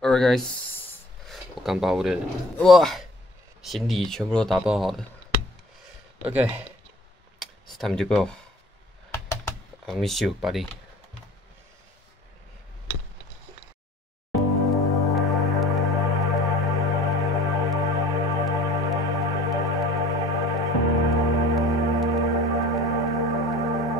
Alright guys，我刚把我的哇行李全部都打包好了。OK，it's time to go. I miss you, buddy.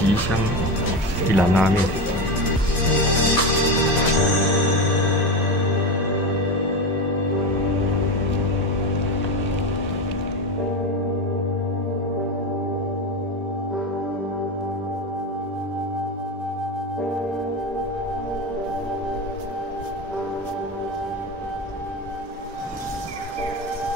吉香一兰拉面。